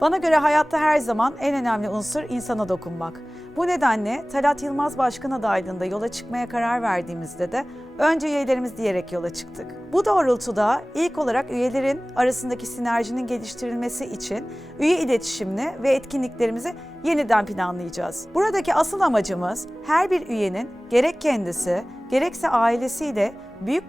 Bana göre hayatta her zaman en önemli unsur insana dokunmak. Bu nedenle Talat Yılmaz Başkan adaylığında yola çıkmaya karar verdiğimizde de önce üyelerimiz diyerek yola çıktık. Bu doğrultuda ilk olarak üyelerin arasındaki sinerjinin geliştirilmesi için üye iletişimini ve etkinliklerimizi yeniden planlayacağız. Buradaki asıl amacımız her bir üyenin gerek kendisi gerekse ailesiyle Büyük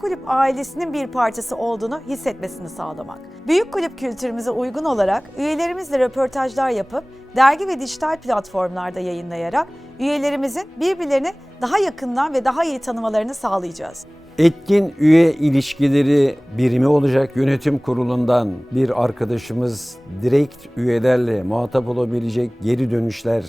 Kulüp ailesinin bir parçası olduğunu hissetmesini sağlamak. Büyük Kulüp kültürümüze uygun olarak üyelerimizle röportajlar yapıp dergi ve dijital platformlarda yayınlayarak üyelerimizin birbirlerini daha yakından ve daha iyi tanımalarını sağlayacağız. Etkin üye ilişkileri birimi olacak yönetim kurulundan bir arkadaşımız direkt üyelerle muhatap olabilecek geri dönüşler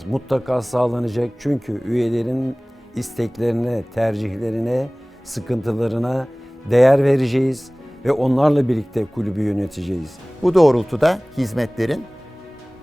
mutlaka sağlanacak. Çünkü üyelerin isteklerine, tercihlerine, sıkıntılarına değer vereceğiz ve onlarla birlikte kulübü yöneteceğiz. Bu doğrultuda hizmetlerin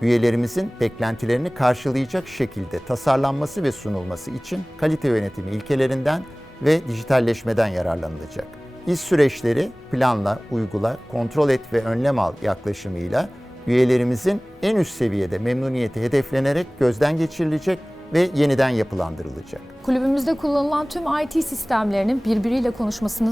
üyelerimizin beklentilerini karşılayacak şekilde tasarlanması ve sunulması için kalite yönetimi ilkelerinden ve dijitalleşmeden yararlanılacak. İş süreçleri planla, uygula, kontrol et ve önlem al yaklaşımıyla üyelerimizin en üst seviyede memnuniyeti hedeflenerek gözden geçirilecek ve yeniden yapılandırılacak. Kulübümüzde kullanılan tüm IT sistemlerinin birbiriyle konuşmasının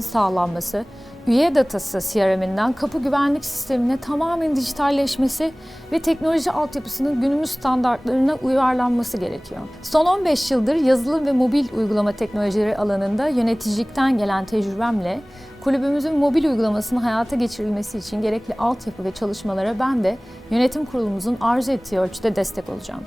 sağlanması, üye datası CRM'inden kapı güvenlik sistemine tamamen dijitalleşmesi ve teknoloji altyapısının günümüz standartlarına uyarlanması gerekiyor. Son 15 yıldır yazılım ve mobil uygulama teknolojileri alanında yöneticilikten gelen tecrübemle kulübümüzün mobil uygulamasının hayata geçirilmesi için gerekli altyapı ve çalışmalara ben de yönetim kurulumuzun arzu ettiği ölçüde destek olacağım.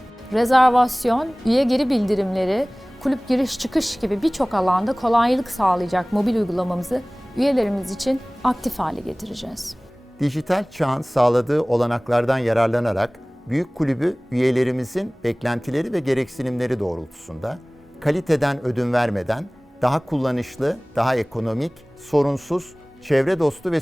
Rezervasyon, üye geri bildirimleri, kulüp giriş çıkış gibi birçok alanda kolaylık sağlayacak mobil uygulamamızı üyelerimiz için aktif hale getireceğiz. Dijital çağın sağladığı olanaklardan yararlanarak büyük kulübü üyelerimizin beklentileri ve gereksinimleri doğrultusunda kaliteden ödün vermeden daha kullanışlı, daha ekonomik, sorunsuz, çevre dostu ve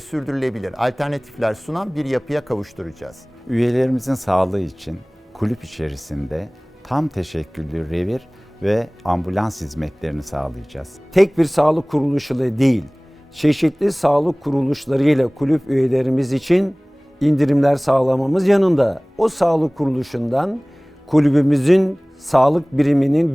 sürdürülebilir alternatifler sunan bir yapıya kavuşturacağız. Üyelerimizin sağlığı için kulüp içerisinde tam teşekküllü revir ve ambulans hizmetlerini sağlayacağız. Tek bir sağlık kuruluşuyla değil, çeşitli sağlık kuruluşlarıyla kulüp üyelerimiz için indirimler sağlamamız yanında o sağlık kuruluşundan kulübümüzün sağlık biriminin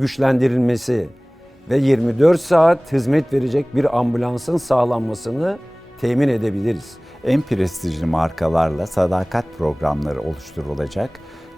güçlendirilmesi ve 24 saat hizmet verecek bir ambulansın sağlanmasını temin edebiliriz. En prestijli markalarla sadakat programları oluşturulacak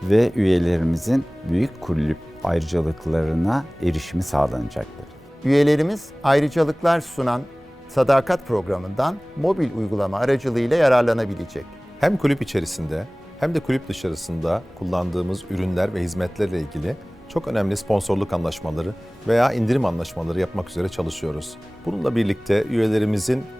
ve üyelerimizin büyük kulüp ayrıcalıklarına erişimi sağlanacaktır. Üyelerimiz ayrıcalıklar sunan Sadakat programından mobil uygulama aracılığıyla yararlanabilecek. hem kulüp içerisinde hem de kulüp dışarısında kullandığımız ürünler ve hizmetlerle ilgili çok önemli sponsorluk anlaşmaları veya indirim anlaşmaları yapmak üzere çalışıyoruz. Bununla birlikte üyelerimizin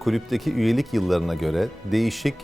kulüpteki üyelik yıllarına göre değişik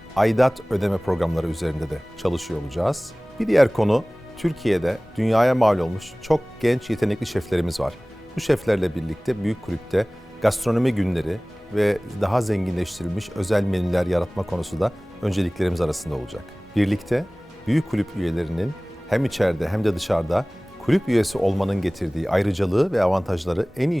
aidat ödeme programları üzerinde de çalışıyor olacağız. Bir diğer konu Türkiye'de dünyaya mal olmuş çok genç yetenekli şeflerimiz var. Bu şeflerle birlikte büyük kulüpte gastronomi günleri ve daha zenginleştirilmiş özel menüler yaratma konusu da önceliklerimiz arasında olacak. Birlikte büyük kulüp üyelerinin hem içeride hem de dışarıda kulüp üyesi olmanın getirdiği ayrıcalığı ve avantajları en iyi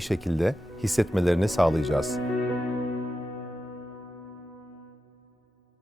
şekilde hissetmelerini sağlayacağız.